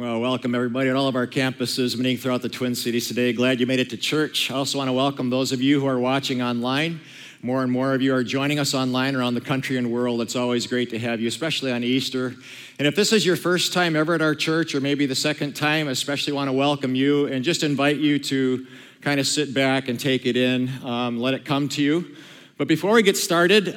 Well, welcome everybody at all of our campuses meeting throughout the Twin Cities today. Glad you made it to church. I also want to welcome those of you who are watching online. More and more of you are joining us online around the country and world. It's always great to have you, especially on Easter. And if this is your first time ever at our church, or maybe the second time, especially want to welcome you and just invite you to kind of sit back and take it in, um, let it come to you. But before we get started,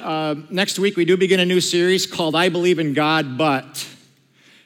uh, next week we do begin a new series called I Believe in God, but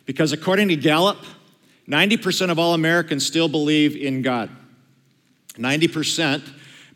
because according to Gallup, 90% of all Americans still believe in God. 90%.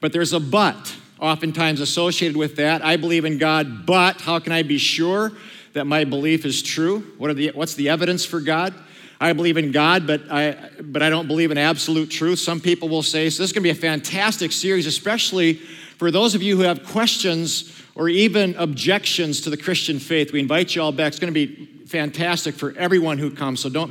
But there's a but oftentimes associated with that. I believe in God, but how can I be sure that my belief is true? What are the, what's the evidence for God? I believe in God, but I, but I don't believe in absolute truth. Some people will say, so this is going to be a fantastic series, especially for those of you who have questions or even objections to the Christian faith. We invite you all back. It's going to be fantastic for everyone who comes, so don't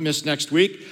miss next week.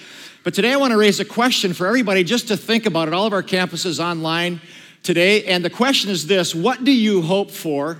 But today I want to raise a question for everybody just to think about it. All of our campuses online today. And the question is this What do you hope for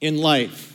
in life?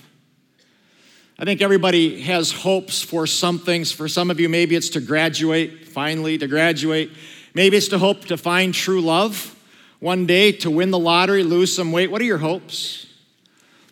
I think everybody has hopes for some things. For some of you, maybe it's to graduate, finally, to graduate. Maybe it's to hope to find true love one day, to win the lottery, lose some weight. What are your hopes?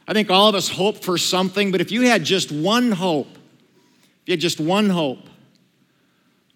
I think all of us hope for something, but if you had just one hope, if you had just one hope,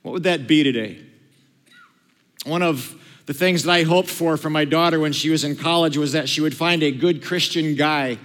what would that be today? One of the things that I hoped for for my daughter when she was in college was that she would find a good Christian guy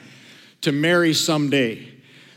to marry someday.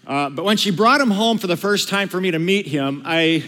Uh, but when she brought him home for the first time for me to meet him, I,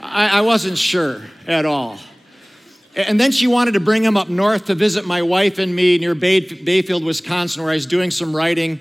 I, I wasn't sure at all. And then she wanted to bring him up north to visit my wife and me near Bay, Bayfield, Wisconsin, where I was doing some writing.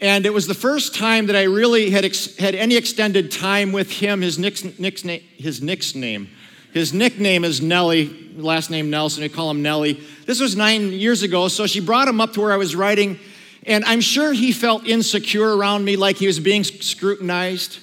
And it was the first time that I really had, ex- had any extended time with him. His, Nick's, Nick's, his Nick's name. His nickname is Nellie, last name Nelson. We call him Nellie. This was nine years ago, so she brought him up to where I was writing, and I'm sure he felt insecure around me, like he was being scrutinized,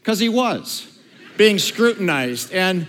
because he was being scrutinized. And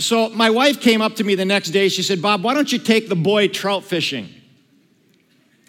so my wife came up to me the next day. She said, Bob, why don't you take the boy trout fishing?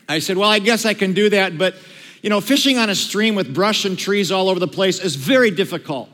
I said, Well, I guess I can do that, but you know, fishing on a stream with brush and trees all over the place is very difficult.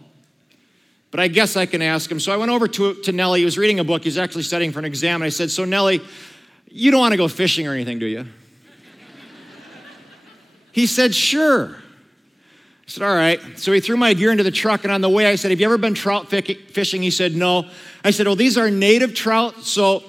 But I guess I can ask him. So I went over to, to Nellie. He was reading a book. He's actually studying for an exam. And I said, So, Nellie, you don't want to go fishing or anything, do you? he said, Sure. I said, All right. So he threw my gear into the truck, and on the way, I said, Have you ever been trout fishing? He said, No. I said, Well, these are native trout, so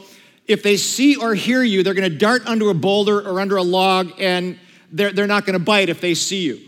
if they see or hear you, they're going to dart under a boulder or under a log, and they're, they're not going to bite if they see you.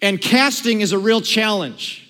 And casting is a real challenge.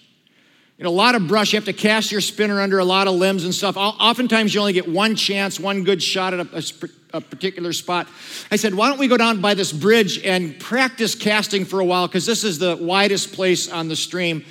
Know, a lot of brush, you have to cast your spinner under a lot of limbs and stuff. Oftentimes, you only get one chance, one good shot at a, a, a particular spot. I said, why don't we go down by this bridge and practice casting for a while, because this is the widest place on the stream.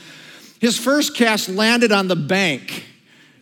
His first cast landed on the bank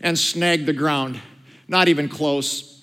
and snagged the ground, not even close.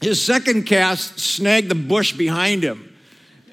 His second cast snagged the bush behind him,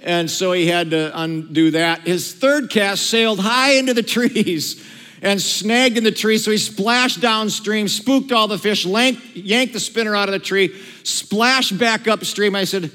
and so he had to undo that. His third cast sailed high into the trees and snagged in the tree. So he splashed downstream, spooked all the fish, yanked the spinner out of the tree, splashed back upstream. I said,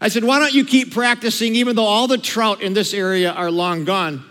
I said, why don't you keep practicing even though all the trout in this area are long gone?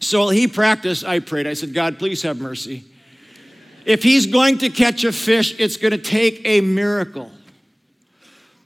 So he practiced, I prayed. I said, God, please have mercy. If he's going to catch a fish, it's going to take a miracle.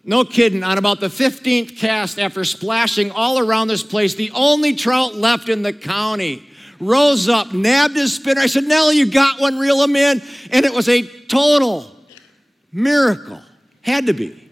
No kidding, on about the 15th cast, after splashing all around this place, the only trout left in the county rose up, nabbed his spinner. I said, Nellie, you got one, reel him in. And it was a total miracle. Had to be.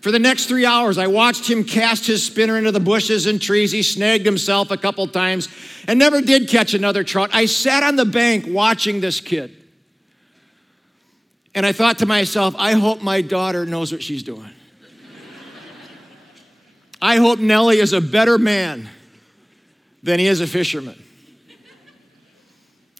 For the next three hours, I watched him cast his spinner into the bushes and trees. He snagged himself a couple times and never did catch another trout. I sat on the bank watching this kid. And I thought to myself, I hope my daughter knows what she's doing. I hope Nellie is a better man than he is a fisherman.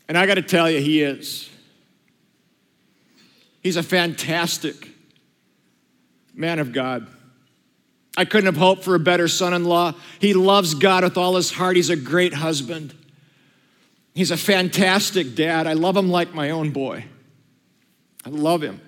And I got to tell you, he is. He's a fantastic man of God. I couldn't have hoped for a better son in law. He loves God with all his heart. He's a great husband. He's a fantastic dad. I love him like my own boy. I love him.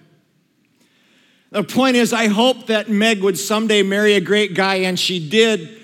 The point is, I hope that Meg would someday marry a great guy, and she did.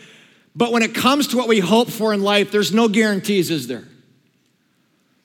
But when it comes to what we hope for in life, there's no guarantees, is there?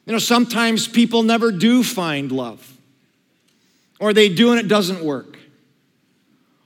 You know, sometimes people never do find love, or they do and it doesn't work,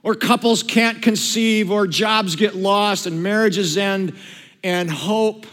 or couples can't conceive, or jobs get lost, and marriages end, and hope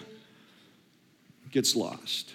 gets lost.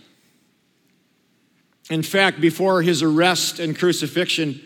In fact, before his arrest and crucifixion,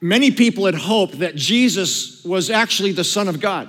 many people had hoped that Jesus was actually the Son of God,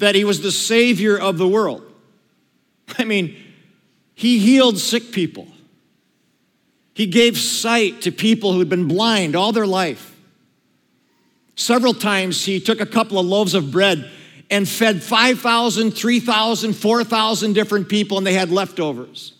that he was the Savior of the world. I mean, he healed sick people. He gave sight to people who had been blind all their life. Several times he took a couple of loaves of bread and fed 5,000, 3,000, 4,000 different people, and they had leftovers.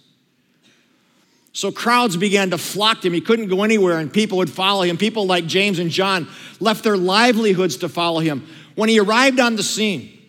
So crowds began to flock to him. He couldn't go anywhere, and people would follow him. People like James and John left their livelihoods to follow him. When he arrived on the scene,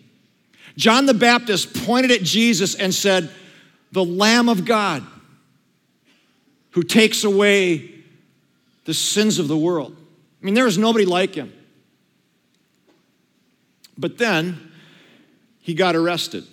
John the Baptist pointed at Jesus and said, the Lamb of God who takes away the sins of the world. I mean, there is nobody like him. But then he got arrested.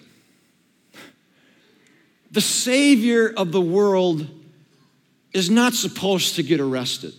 The Savior of the world is not supposed to get arrested.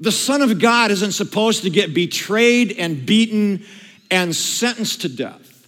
The Son of God isn't supposed to get betrayed and beaten and sentenced to death.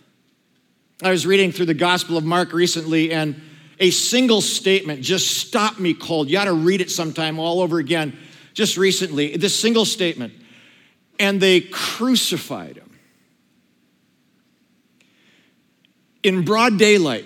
I was reading through the Gospel of Mark recently, and a single statement just stopped me cold. You ought to read it sometime all over again. Just recently, this single statement. And they crucified him in broad daylight.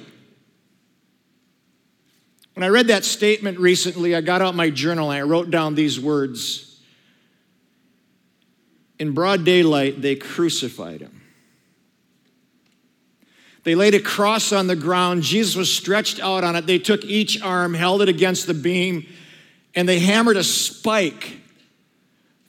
When I read that statement recently, I got out my journal and I wrote down these words. In broad daylight, they crucified him. They laid a cross on the ground. Jesus was stretched out on it. They took each arm, held it against the beam, and they hammered a spike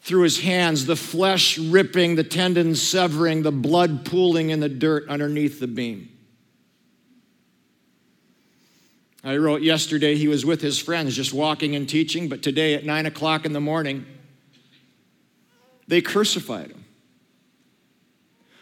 through his hands, the flesh ripping, the tendons severing, the blood pooling in the dirt underneath the beam. I wrote yesterday he was with his friends just walking and teaching, but today at nine o'clock in the morning, they crucified him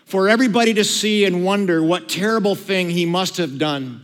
for everybody to see and wonder what terrible thing he must have done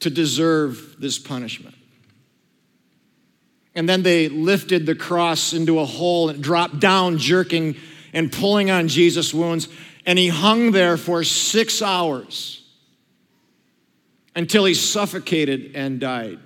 to deserve this punishment. And then they lifted the cross into a hole and dropped down, jerking and pulling on Jesus' wounds. And he hung there for six hours until he suffocated and died.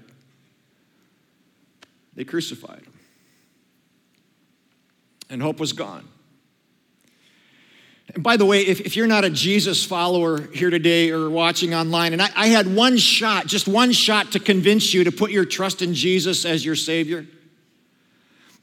They crucified him. And hope was gone. And by the way, if, if you're not a Jesus follower here today or watching online, and I, I had one shot, just one shot to convince you to put your trust in Jesus as your Savior,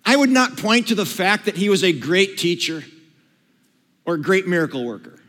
I would not point to the fact that he was a great teacher or a great miracle worker.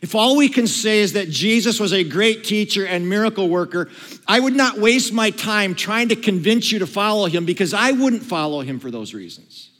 If all we can say is that Jesus was a great teacher and miracle worker, I would not waste my time trying to convince you to follow him because I wouldn't follow him for those reasons.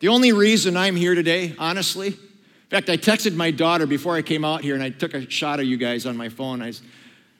The only reason I'm here today, honestly, in fact, I texted my daughter before I came out here and I took a shot of you guys on my phone. I, and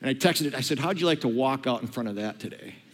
I texted it, I said, How'd you like to walk out in front of that today?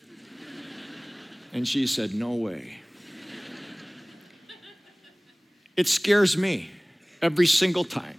And she said, No way. It scares me every single time.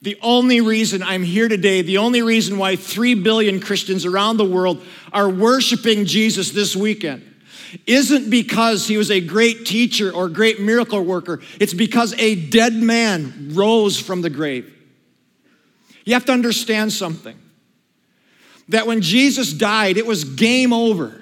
The only reason I'm here today, the only reason why 3 billion Christians around the world are worshiping Jesus this weekend isn't because he was a great teacher or great miracle worker. It's because a dead man rose from the grave. You have to understand something that when Jesus died, it was game over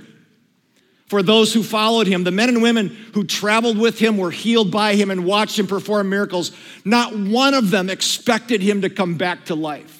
for those who followed him. The men and women who traveled with him were healed by him and watched him perform miracles. Not one of them expected him to come back to life.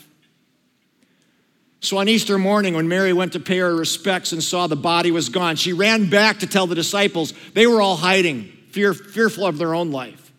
So on Easter morning, when Mary went to pay her respects and saw the body was gone, she ran back to tell the disciples. They were all hiding, fear, fearful of their own life.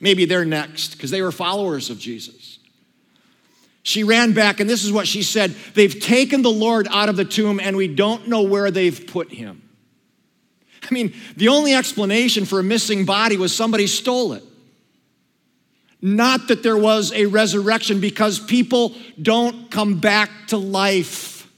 Maybe they're next, because they were followers of Jesus. She ran back, and this is what she said They've taken the Lord out of the tomb, and we don't know where they've put him. I mean, the only explanation for a missing body was somebody stole it. Not that there was a resurrection, because people don't come back to life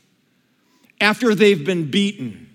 after they've been beaten,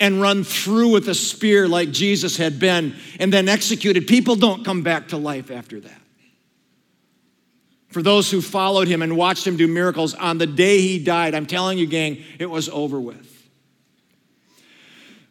and run through with a spear like Jesus had been and then executed, people don't come back to life after that. For those who followed him and watched him do miracles, on the day he died, I'm telling you, gang, it was over with.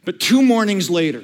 But two mornings later,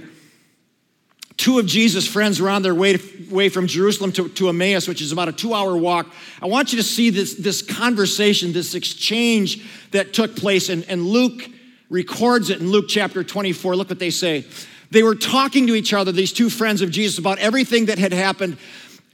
two of Jesus' friends were on their way, way from Jerusalem to, to Emmaus, which is about a two hour walk. I want you to see this, this conversation, this exchange that took place, and, and Luke records it in Luke chapter 24. Look what they say. They were talking to each other, these two friends of Jesus, about everything that had happened.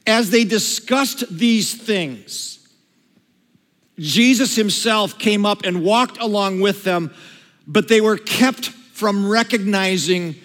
As they discussed these things, Jesus himself came up and walked along with them, but they were kept from recognizing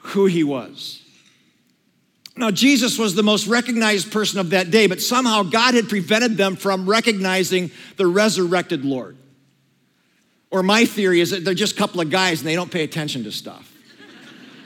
who he was. Now, Jesus was the most recognized person of that day, but somehow God had prevented them from recognizing the resurrected Lord. Or my theory is that they're just a couple of guys and they don't pay attention to stuff.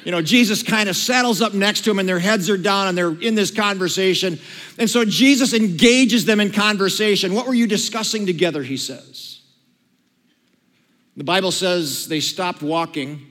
You know, Jesus kind of saddles up next to them and their heads are down and they're in this conversation. And so Jesus engages them in conversation. What were you discussing together? He says. The Bible says they stopped walking.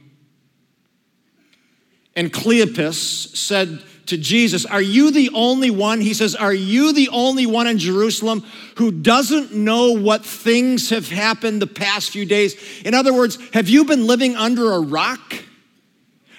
And Cleopas said, to Jesus, Are you the only one? He says, Are you the only one in Jerusalem who doesn't know what things have happened the past few days? In other words, have you been living under a rock?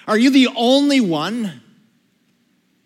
Are you the only one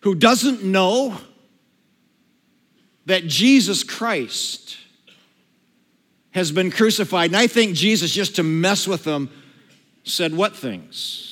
who doesn't know that Jesus Christ has been crucified? And I think Jesus, just to mess with them, said, What things?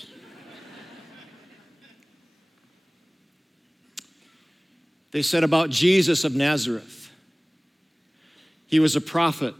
They said about Jesus of Nazareth. He was a prophet.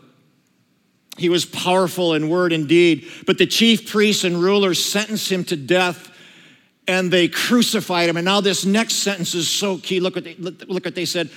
He was powerful in word and deed, but the chief priests and rulers sentenced him to death and they crucified him. And now this next sentence is so key. Look what they, look what they said.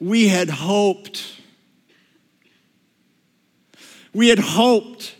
We had hoped. We had hoped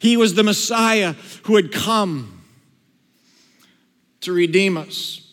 he was the Messiah who had come to redeem us.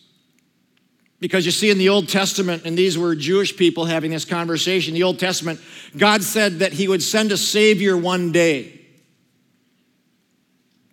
Because you see, in the Old Testament, and these were Jewish people having this conversation, the Old Testament, God said that He would send a Savior one day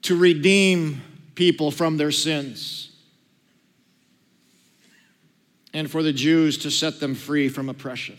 to redeem people from their sins and for the Jews to set them free from oppression.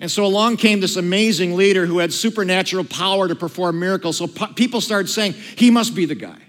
And so along came this amazing leader who had supernatural power to perform miracles. So people started saying, He must be the guy.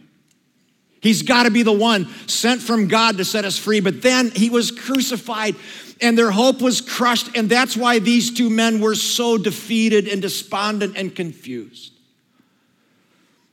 He's got to be the one sent from God to set us free. But then he was crucified and their hope was crushed. And that's why these two men were so defeated and despondent and confused.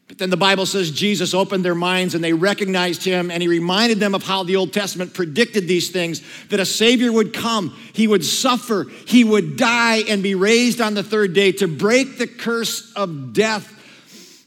But then the Bible says Jesus opened their minds and they recognized him and he reminded them of how the Old Testament predicted these things that a Savior would come, he would suffer, he would die and be raised on the third day to break the curse of death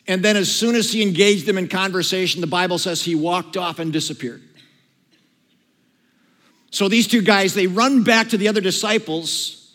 and then, as soon as he engaged them in conversation, the Bible says he walked off and disappeared. So these two guys, they run back to the other disciples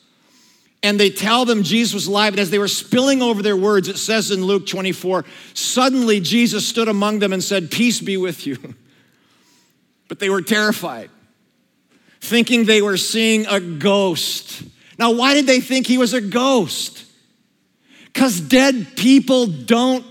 and they tell them Jesus was alive. And as they were spilling over their words, it says in Luke 24, suddenly Jesus stood among them and said, Peace be with you. But they were terrified, thinking they were seeing a ghost. Now, why did they think he was a ghost? Because dead people don't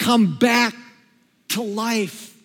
come back to life.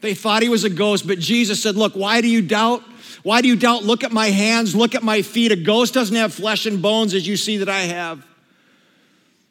They thought he was a ghost, but Jesus said, Look, why do you doubt? Why do you doubt? Look at my hands, look at my feet. A ghost doesn't have flesh and bones as you see that I have.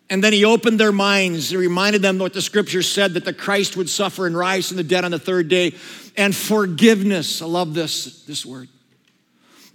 And then he opened their minds. He reminded them what the scripture said that the Christ would suffer and rise from the dead on the third day. And forgiveness, I love this, this word.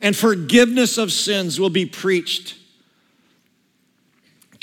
And forgiveness of sins will be preached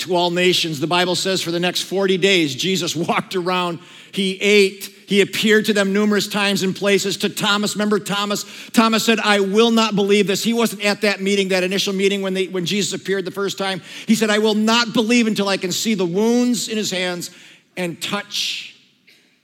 to all nations. The Bible says for the next 40 days, Jesus walked around, he ate, he appeared to them numerous times in places. To Thomas, remember Thomas? Thomas said, I will not believe this. He wasn't at that meeting, that initial meeting when, they, when Jesus appeared the first time. He said, I will not believe until I can see the wounds in his hands and touch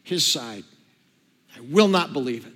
his side. I will not believe it.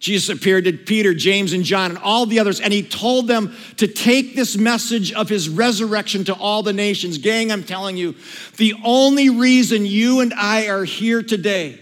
Jesus appeared to Peter, James, and John, and all the others, and he told them to take this message of his resurrection to all the nations. Gang, I'm telling you, the only reason you and I are here today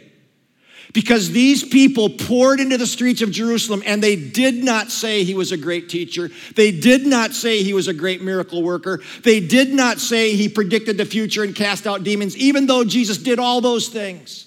Because these people poured into the streets of Jerusalem and they did not say he was a great teacher. They did not say he was a great miracle worker. They did not say he predicted the future and cast out demons, even though Jesus did all those things.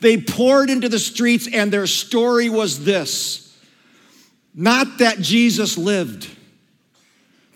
They poured into the streets and their story was this not that Jesus lived,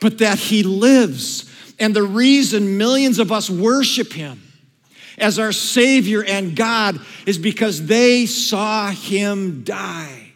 but that he lives. And the reason millions of us worship him as our Savior and God is because they saw him die.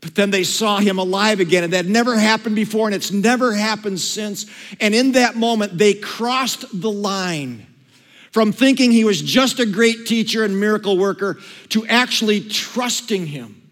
But then they saw him alive again, and that never happened before, and it's never happened since. And in that moment, they crossed the line from thinking he was just a great teacher and miracle worker to actually trusting him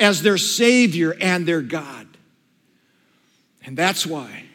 as their Savior and their God. And that's why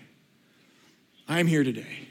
I'm here today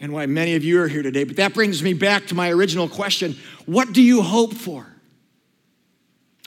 and why many of you are here today. But that brings me back to my original question What do you hope for?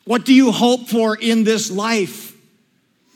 What do you hope for in this life?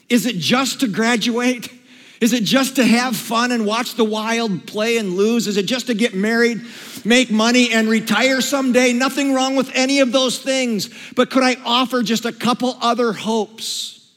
Is it just to graduate? Is it just to have fun and watch the wild play and lose? Is it just to get married, make money, and retire someday? Nothing wrong with any of those things. But could I offer just a couple other hopes?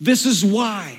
This is why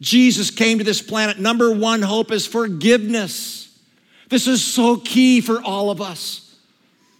Jesus came to this planet. Number one hope is forgiveness. This is so key for all of us.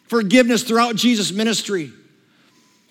Forgiveness throughout Jesus' ministry.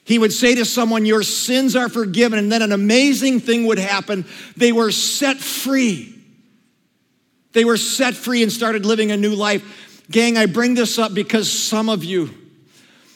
He would say to someone, Your sins are forgiven, and then an amazing thing would happen. They were set free. They were set free and started living a new life. Gang, I bring this up because some of you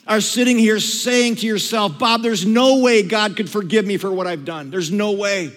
are sitting here saying to yourself, Bob, there's no way God could forgive me for what I've done. There's no way.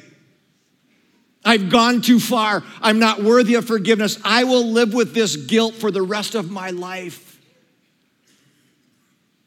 I've gone too far. I'm not worthy of forgiveness. I will live with this guilt for the rest of my life.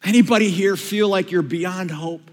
Anybody here feel like you're beyond hope?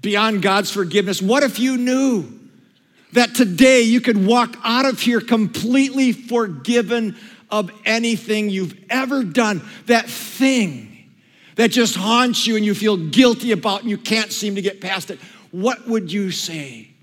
Beyond God's forgiveness? What if you knew that today you could walk out of here completely forgiven of anything you've ever done? That thing that just haunts you and you feel guilty about and you can't seem to get past it. What would you say?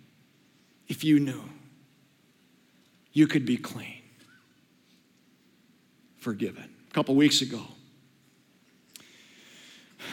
if you knew you could be clean, forgiven. A couple weeks ago,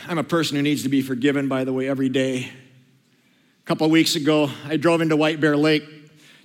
I'm a person who needs to be forgiven, by the way, every day. A couple of weeks ago, I drove into White Bear Lake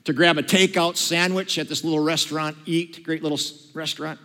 to grab a takeout sandwich at this little restaurant, Eat, great little restaurant.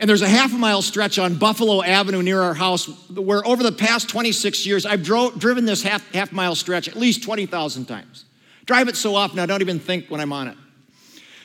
And there's a half a mile stretch on Buffalo Avenue near our house where over the past 26 years, I've drove, driven this half, half mile stretch at least 20,000 times. Drive it so often I don't even think when I'm on it.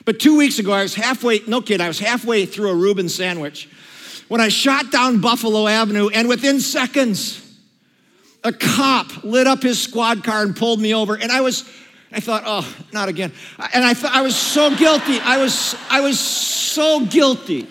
But two weeks ago, I was halfway, no kid, I was halfway through a Reuben sandwich when I shot down Buffalo Avenue, and within seconds, a cop lit up his squad car and pulled me over. And I was, I thought, oh, not again. And I thought I was so guilty. I was, I was so guilty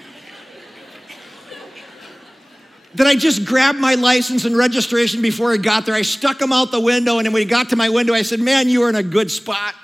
that I just grabbed my license and registration before I got there. I stuck them out the window, and when he got to my window, I said, Man, you were in a good spot.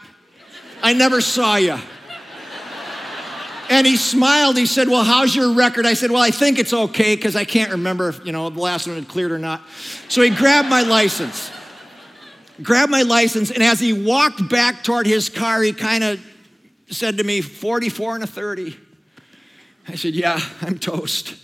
I never saw you. And he smiled. He said, Well, how's your record? I said, Well, I think it's okay because I can't remember if, you know, the last one had cleared or not. So he grabbed my license. Grabbed my license, and as he walked back toward his car, he kind of said to me, 44 and a 30. I said, Yeah, I'm toast.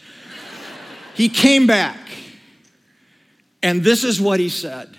He came back, and this is what he said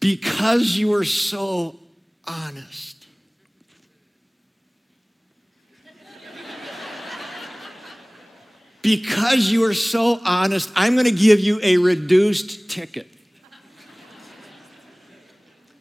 Because you were so honest. Because you are so honest, I'm going to give you a reduced ticket.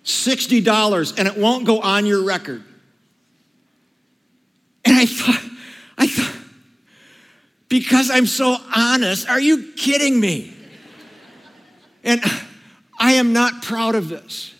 $60, and it won't go on your record. And I thought, I thought, because I'm so honest. Are you kidding me? And I am not proud of this.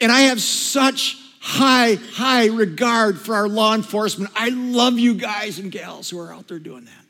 And I have such high, high regard for our law enforcement. I love you guys and gals who are out there doing that.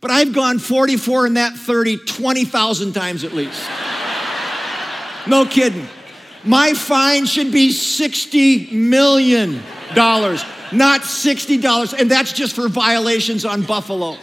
But I've gone 44 and that 30 20,000 times at least. No kidding. My fine should be $60 million not $60. And that's just for violations on Buffalo.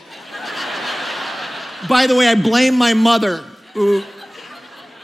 By the way, I blame my mother.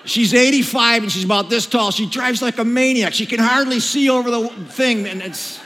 She's 85 and she's about this tall. She drives like a maniac. She can hardly see over the thing, and it's.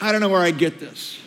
I don't know where I'd get this.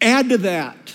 Add to that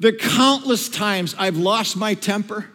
the countless times I've lost my temper.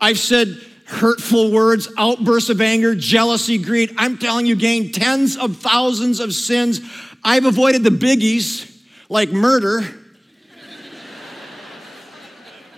I've said hurtful words, outbursts of anger, jealousy, greed. I'm telling you, gain tens of thousands of sins. I've avoided the biggies like murder.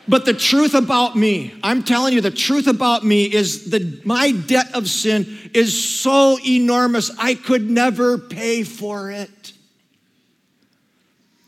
but the truth about me, I'm telling you, the truth about me is that my debt of sin is so enormous, I could never pay for it.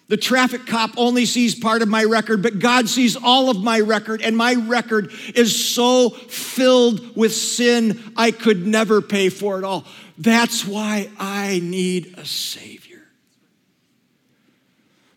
The traffic cop only sees part of my record, but God sees all of my record, and my record is so filled with sin, I could never pay for it all. That's why I need a Savior.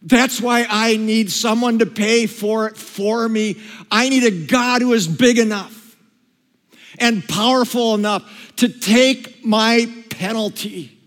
That's why I need someone to pay for it for me. I need a God who is big enough and powerful enough to take my penalty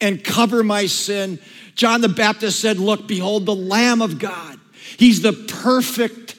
and cover my sin John the Baptist said, Look, behold, the Lamb of God. He's the perfect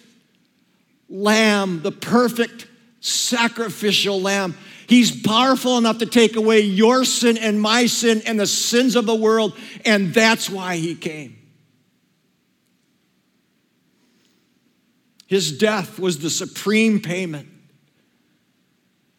lamb, the perfect sacrificial lamb. He's powerful enough to take away your sin and my sin and the sins of the world, and that's why he came. His death was the supreme payment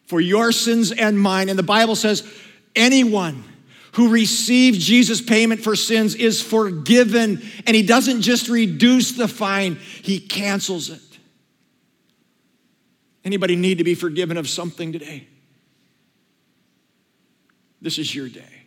for your sins and mine. And the Bible says, anyone who receives Jesus' payment for sins is forgiven, and he doesn't just reduce the fine, he cancels it. Anybody need to be forgiven of something today? This is your day.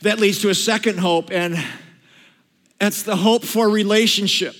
That leads to a second hope, and that's the hope for relationship.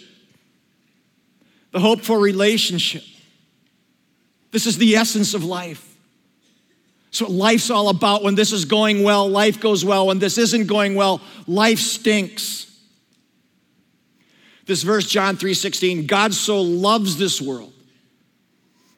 The hope for relationship. This is the essence of life. So life's all about. When this is going well, life goes well. When this isn't going well, life stinks. This verse, John 3:16, God so loves this world.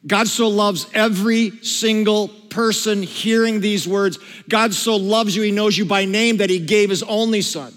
God so loves every single person hearing these words. God so loves you, He knows you by name that He gave His only Son.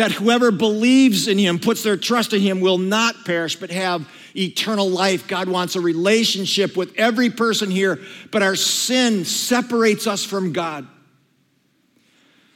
That whoever believes in Him, puts their trust in Him, will not perish but have eternal life. God wants a relationship with every person here, but our sin separates us from God.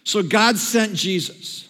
So God sent Jesus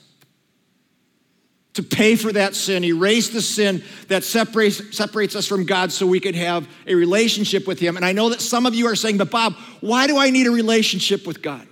to pay for that sin, erase the sin that separates, separates us from God so we could have a relationship with Him. And I know that some of you are saying, but Bob, why do I need a relationship with God?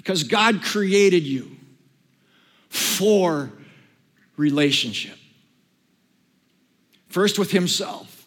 Because God created you for relationship. First with himself,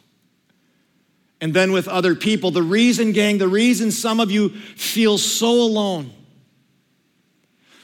and then with other people. The reason, gang, the reason some of you feel so alone,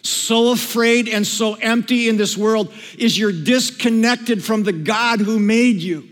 so afraid, and so empty in this world is you're disconnected from the God who made you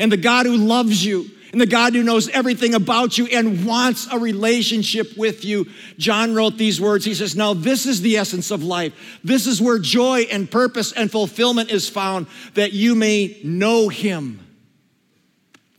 and the God who loves you and the God who knows everything about you and wants a relationship with you. John wrote these words. He says, Now, this is the essence of life. This is where joy and purpose and fulfillment is found, that you may know Him,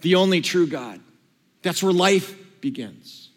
the only true God. That's where life begins.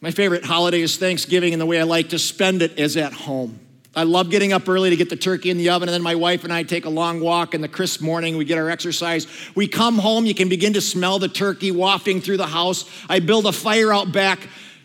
My favorite holiday is Thanksgiving, and the way I like to spend it is at home. I love getting up early to get the turkey in the oven, and then my wife and I take a long walk in the crisp morning. We get our exercise. We come home, you can begin to smell the turkey wafting through the house. I build a fire out back.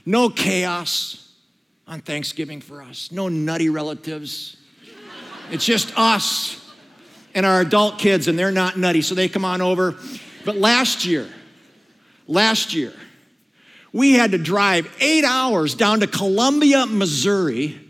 No chaos on Thanksgiving for us, no nutty relatives. It's just us and our adult kids, and they're not nutty, so they come on over. But last year, last year, we had to drive eight hours down to Columbia, Missouri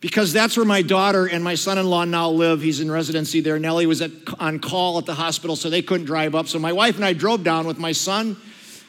because that's where my daughter and my son in law now live. He's in residency there. Nellie was at, on call at the hospital, so they couldn't drive up. So my wife and I drove down with my son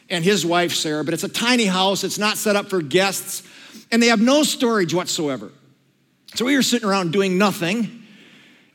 and his wife, Sarah. But it's a tiny house, it's not set up for guests, and they have no storage whatsoever. So we were sitting around doing nothing,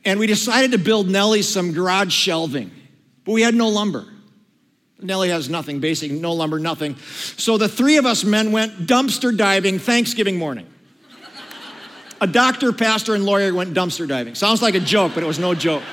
and we decided to build Nellie some garage shelving, but we had no lumber. Nellie has nothing, basically, no lumber, nothing. So the three of us men went dumpster diving Thanksgiving morning. A doctor, pastor, and lawyer went dumpster diving. Sounds like a joke, but it was no joke.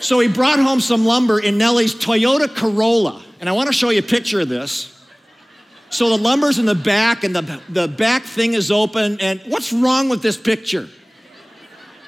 So he brought home some lumber in Nellie's Toyota Corolla. And I want to show you a picture of this. So the lumber's in the back, and the, the back thing is open. And what's wrong with this picture?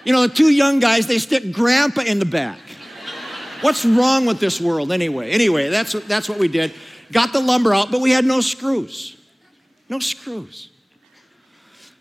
You know, the two young guys, they stick grandpa in the back. What's wrong with this world anyway? Anyway, that's, that's what we did. Got the lumber out, but we had no screws. No screws.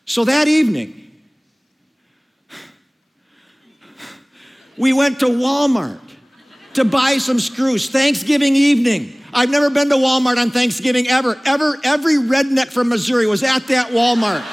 So that evening, we went to Walmart to buy some screws. Thanksgiving evening. I've never been to Walmart on Thanksgiving ever. Ever, every redneck from Missouri was at that Walmart.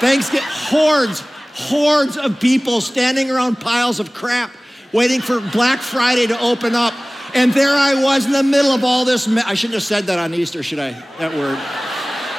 Thanksgiving, hordes, hordes of people standing around piles of crap, waiting for Black Friday to open up. And there I was in the middle of all this. Me- I shouldn't have said that on Easter, should I? That word.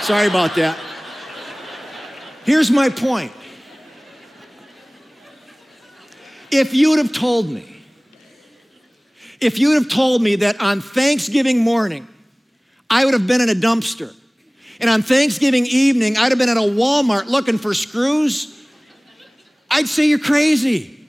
Sorry about that. Here's my point. If you would have told me, if you would have told me that on Thanksgiving morning, I would have been in a dumpster, and on Thanksgiving evening, I'd have been at a Walmart looking for screws, I'd say you're crazy.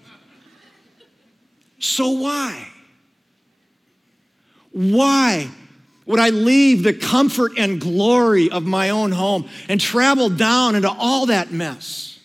So why? Why would I leave the comfort and glory of my own home and travel down into all that mess?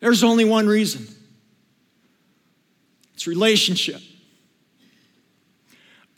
There's only one reason it's relationship.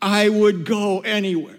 I would go anywhere,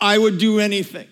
I would do anything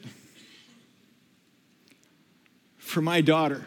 for my daughter,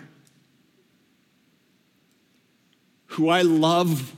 who I love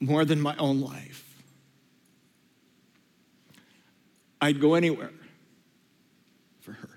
more than my own life. I'd go anywhere for her.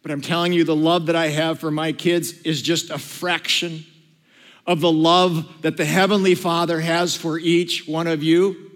But I'm telling you, the love that I have for my kids is just a fraction of the love that the Heavenly Father has for each one of you.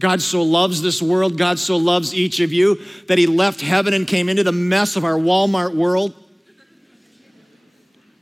God so loves this world, God so loves each of you that He left heaven and came into the mess of our Walmart world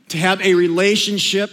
to have a relationship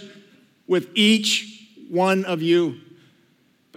with each one of you.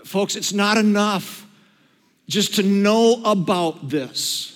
Folks, it's not enough just to know about this.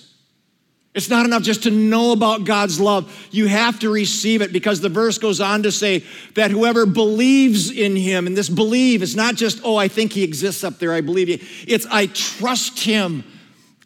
It's not enough just to know about God's love. You have to receive it because the verse goes on to say that whoever believes in him, and this believe is not just, oh, I think he exists up there, I believe you. It's, I trust him.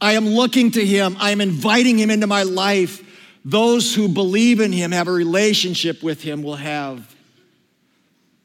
I am looking to him. I am inviting him into my life. Those who believe in him, have a relationship with him, will have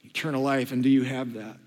eternal life. And do you have that?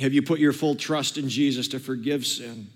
Have you put your full trust in Jesus to forgive sin?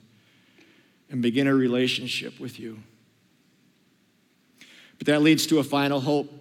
and begin a relationship with you. But that leads to a final hope,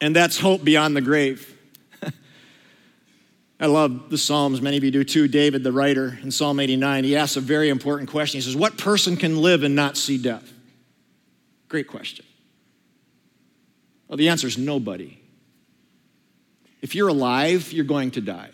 and that's hope beyond the grave. I love the Psalms, many of you do too. David, the writer, in Psalm 89, he asks a very important question. He says, What person can live and not see death? Great question. Well, the answer is nobody. If you're alive, you're going to die.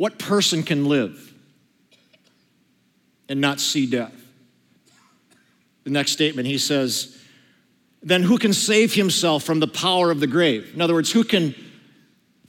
What person can live? and not see death. The next statement, he says, Then who can save himself from the power of the grave? In other words, who can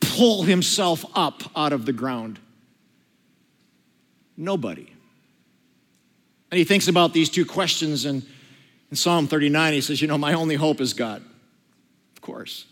pull himself up out of the ground? Nobody. And he thinks about these two questions, and in Psalm 39, he says, You know, my only hope is God. Of course.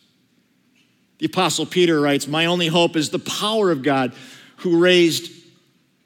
The Apostle Peter writes, My only hope is the power of God who raised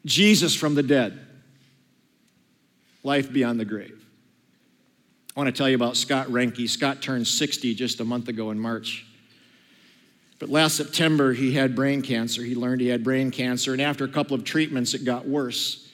Jesus from the dead life beyond the grave. I want to tell you about Scott Renke. Scott turned 60 just a month ago in March. But last September, he had brain cancer. He learned he had brain cancer, and after a couple of treatments, it got worse.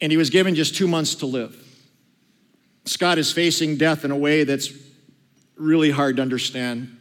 And he was given just two months to live. Scott is facing death in a way that's really hard to understand.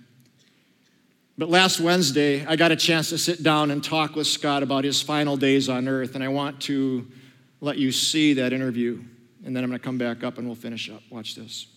But last Wednesday, I got a chance to sit down and talk with Scott about his final days on earth, and I want to let you see that interview, and then I'm going to come back up and we'll finish up. Watch this.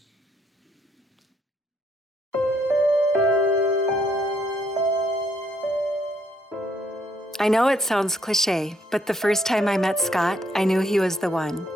I know it sounds cliche, but the first time I met Scott, I knew he was the one.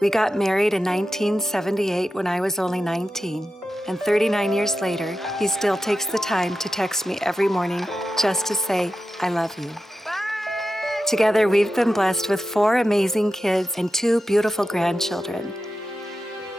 We got married in 1978 when I was only 19, and 39 years later, he still takes the time to text me every morning just to say, I love you. Together, we've been blessed with four amazing kids and two beautiful grandchildren.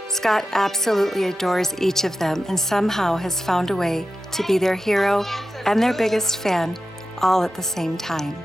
Scott absolutely adores each of them and somehow has found a way to be their hero and their biggest fan all at the same time.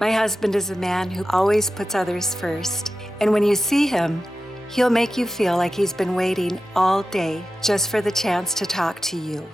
My husband is a man who always puts others first. And when you see him, he'll make you feel like he's been waiting all day just for the chance to talk to you.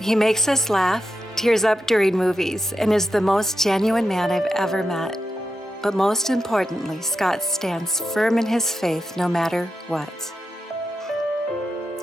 He makes us laugh, tears up during movies, and is the most genuine man I've ever met. But most importantly, Scott stands firm in his faith no matter what.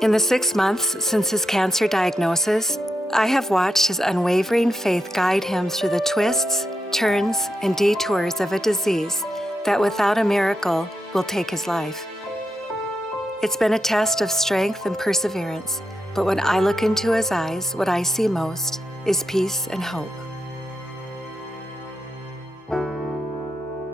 In the six months since his cancer diagnosis, I have watched his unwavering faith guide him through the twists, turns, and detours of a disease that without a miracle will take his life. It's been a test of strength and perseverance, but when I look into his eyes, what I see most is peace and hope.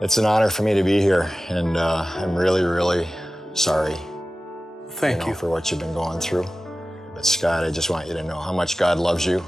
It's an honor for me to be here, and uh, I'm really, really sorry. Thank you, know, you. for what you've been going through. But Scott, I just want you to know how much God loves you,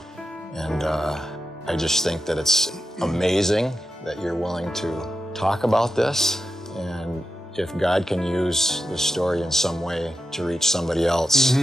and uh, I just think that it's amazing that you're willing to talk about this. And if God can use this story in some way to reach somebody else,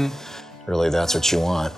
really, that's what you want.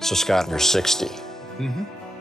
So, Scott, you're 60.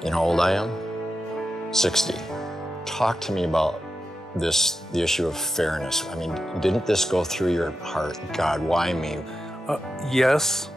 You know how old I am? 60. Talk to me about this, the issue of fairness. I mean, didn't this go through your heart? God, why me? Uh, yes,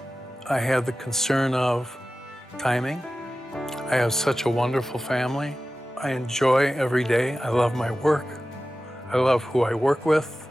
I had the concern of timing. I have such a wonderful family. I enjoy every day. I love my work. I love who I work with.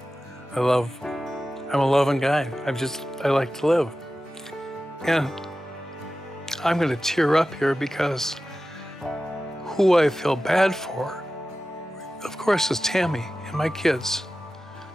I love, I'm a loving guy. I just, I like to live. And I'm going to tear up here because who I feel bad for, of course, is Tammy and my kids.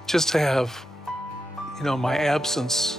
Just to have, you know, my absence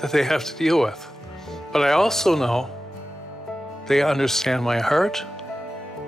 that they have to deal with. But I also know they understand my heart.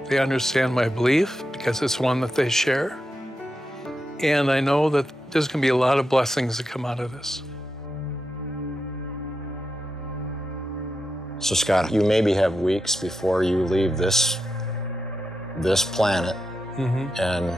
They understand my belief because it's one that they share. And I know that there's going to be a lot of blessings that come out of this. So, Scott, you maybe have weeks before you leave this, this planet mm-hmm. and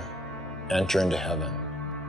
enter into heaven.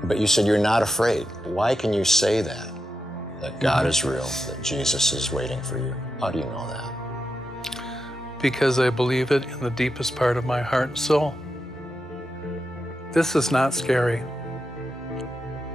But you said you're not afraid. Why can you say that? That God mm-hmm. is real, that Jesus is waiting for you. How do you know that? Because I believe it in the deepest part of my heart and soul. This is not scary.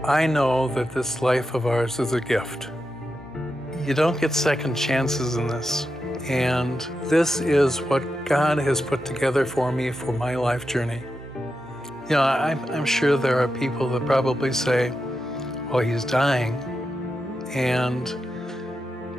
I know that this life of ours is a gift. You don't get second chances in this. And this is what God has put together for me for my life journey. You know, I'm, I'm sure there are people that probably say, well, he's dying. And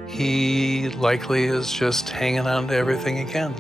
he likely is just hanging on to everything he can.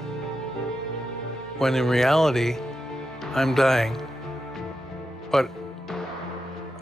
When in reality, I'm dying. But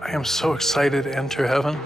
I am so excited to enter heaven.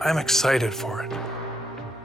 I'm excited for it.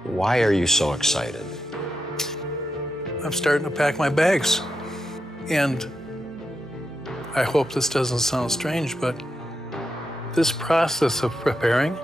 Why are you so excited? I'm starting to pack my bags. And I hope this doesn't sound strange, but this process of preparing,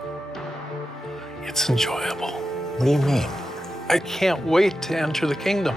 it's enjoyable. What do you mean? I can't wait to enter the kingdom.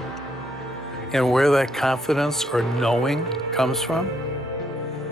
And where that confidence or knowing comes from,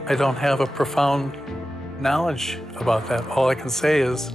I don't have a profound knowledge about that. All I can say is,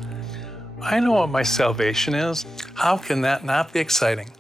I know what my salvation is. How can that not be exciting?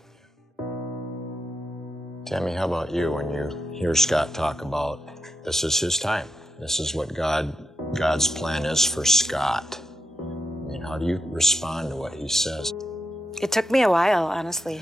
Tammy, how about you when you hear Scott talk about this is his time? This is what God God's plan is for Scott. I mean, how do you respond to what he says? It took me a while, honestly.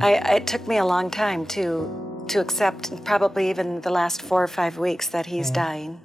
I, it took me a long time to to accept, probably even the last four or five weeks, that he's mm-hmm. dying.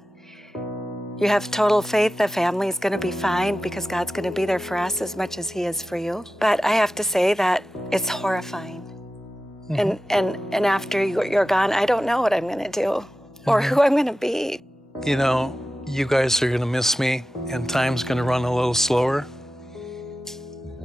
You have total faith that family is going to be fine because God's going to be there for us as much as He is for you. But I have to say that it's horrifying. Mm-hmm. And and and after you- you're gone, I don't know what I'm going to do or mm-hmm. who I'm going to be. You know, you guys are going to miss me, and time's going to run a little slower.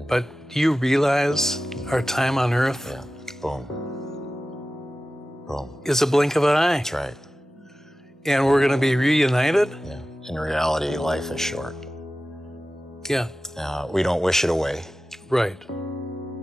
But do you realize our time on earth Yeah. Boom. Boom. is a blink of an eye? That's right. And we're going to be reunited? Yeah. In reality, life is short. Yeah, Uh, we don't wish it away, right.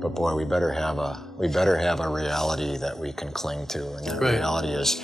but boy, we better have a we better have a reality that we can cling to, and that Right. reality is,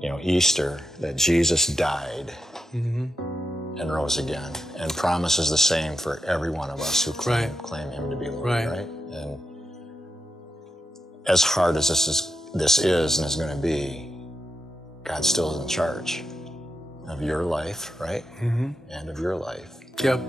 you know, Easter that Jesus died, and rose again, and promises the same for every one of us who claim, Right. claim Him to be Lord, Right. right? And as hard as this is, this is and is going to be, God still is in charge of your life, right? Mm-hmm. And of your life. Yep,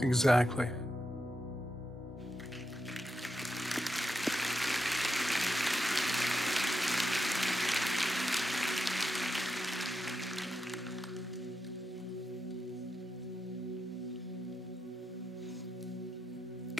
exactly.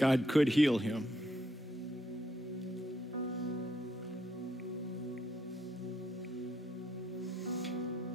God could heal him.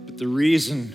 But the reason,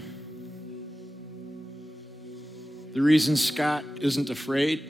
the reason Scott isn't afraid,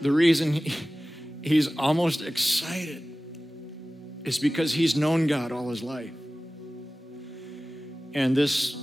the reason he, he's almost excited is because he's known God all his life. And this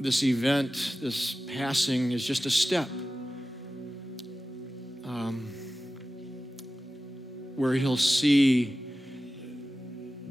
this event, this passing, is just a step um, where he'll see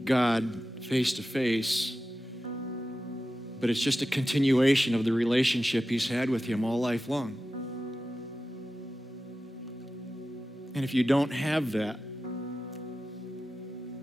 God face to face. But it's just a continuation of the relationship he's had with him all life long. And if you don't have that,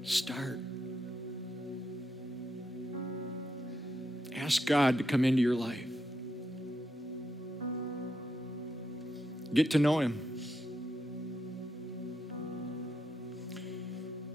start. Ask God to come into your life. Get to know Him.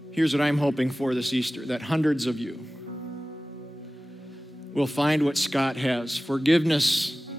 Here's what I'm hoping for this Easter that hundreds of you will find what Scott has forgiveness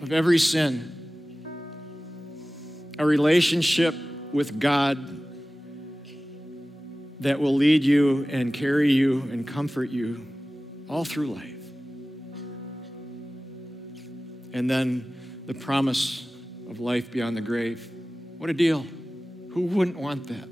of every sin, a relationship with God that will lead you and carry you and comfort you all through life. And then the promise of life beyond the grave. What a deal. Who wouldn't want that?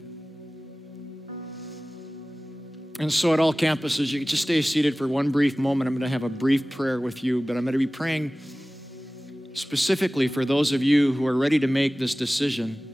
And so, at all campuses, you can just stay seated for one brief moment. I'm going to have a brief prayer with you, but I'm going to be praying specifically for those of you who are ready to make this decision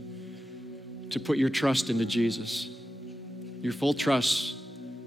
to put your trust into Jesus, your full trust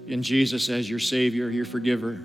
in Jesus as your Savior, your forgiver,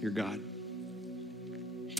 your God.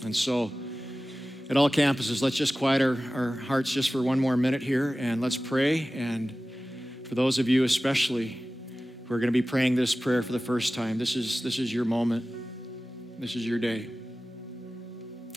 And so, at all campuses, let's just quiet our, our hearts just for one more minute here and let's pray. And for those of you, especially, who are going to be praying this prayer for the first time, this is, this is your moment. This is your day.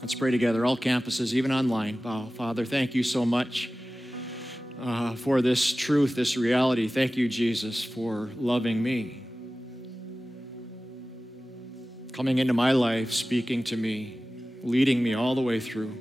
Let's pray together, all campuses, even online. Wow, Father, thank you so much uh, for this truth, this reality. Thank you, Jesus, for loving me, coming into my life, speaking to me, leading me all the way through.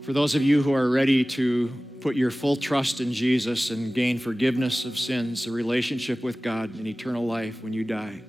For those of you who are ready to put your full trust in Jesus and gain forgiveness of sins, a relationship with God, and eternal life when you die,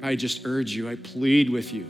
I just urge you, I plead with you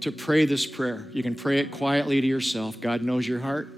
to pray this prayer. You can pray it quietly to yourself. God knows your heart.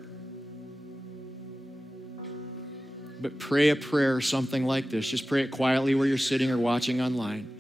But pray a prayer, or something like this. Just pray it quietly where you're sitting or watching online.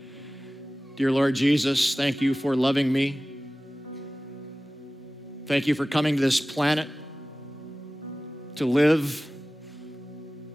Dear Lord Jesus, thank you for loving me. Thank you for coming to this planet to live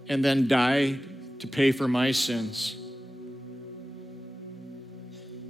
and then die to pay for my sins.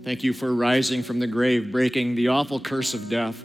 Thank you for rising from the grave, breaking the awful curse of death.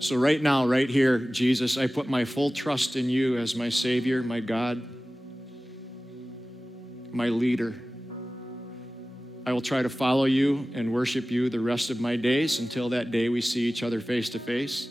So, right now, right here, Jesus, I put my full trust in you as my Savior, my God, my leader. I will try to follow you and worship you the rest of my days until that day we see each other face to face.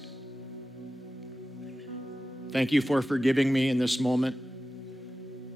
Thank you for forgiving me in this moment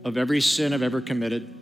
of every sin I've ever committed.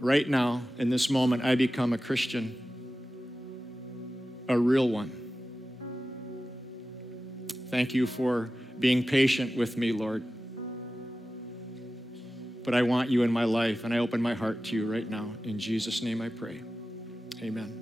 Right now, in this moment, I become a Christian, a real one. Thank you for being patient with me, Lord. But I want you in my life, and I open my heart to you right now. In Jesus' name I pray. Amen.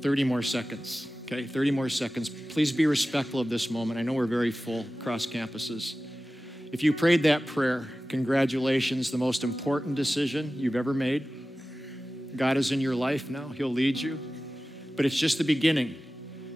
30 more seconds, okay? 30 more seconds. Please be respectful of this moment. I know we're very full across campuses. If you prayed that prayer, congratulations, the most important decision you've ever made. God is in your life now, He'll lead you. But it's just the beginning.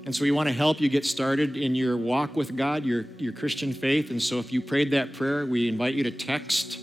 And so we want to help you get started in your walk with God, your, your Christian faith. And so if you prayed that prayer, we invite you to text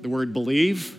the word believe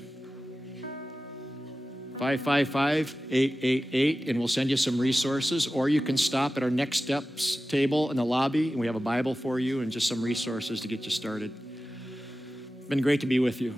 555 888, and we'll send you some resources. Or you can stop at our next steps table in the lobby, and we have a Bible for you and just some resources to get you started. It's been great to be with you.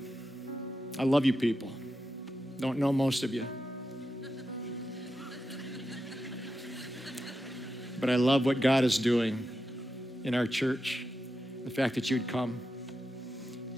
I love you people. Don't know most of you. But I love what God is doing in our church. The fact that you'd come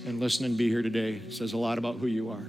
and listen and be here today says a lot about who you are.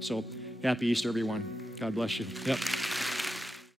So, Happy Easter, everyone. God bless you. Yep.